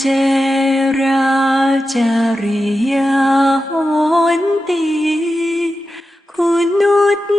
เจราจริยาหนติคุณุต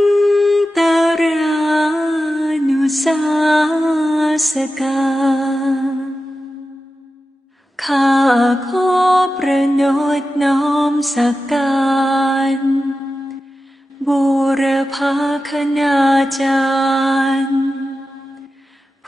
ตรานุสาสกาข้าขอประนดน้อมสักการบูรพาคณาจารย์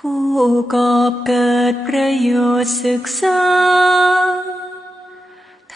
ผู้กอบเกิดประโยชน์ศึกษา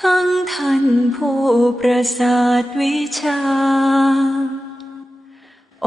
ทั้งท่านผู้ประสาทวิชา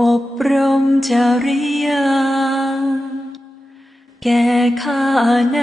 อบรมจริยา แก่ข้าใน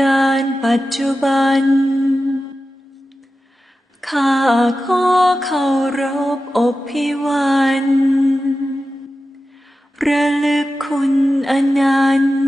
การปัจจุบัน ข้าขอเคารพอบพิวันระลึกคุณ อนันต์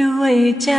ด้วยใจ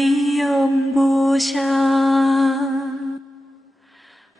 นิยมบูชา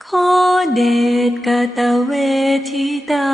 ขอเดชกตเวทิตา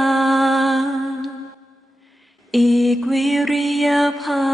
อีกวิริยภา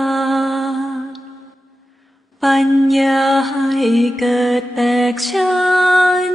ปัญญาให้เกิดแตกชัน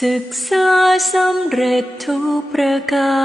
ศึกษาสำเร็จทุกประกา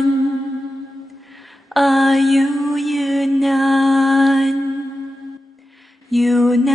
ร อายุยืนนาน อยู่ใน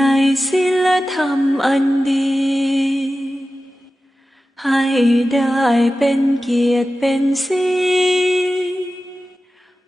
ศีลธรรมอันดี ให้ได้เป็นเกียรติเป็นสี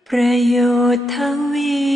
ประโยชน์ทวี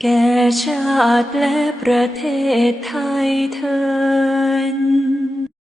แก่ชาติและประเทศไทยเทิน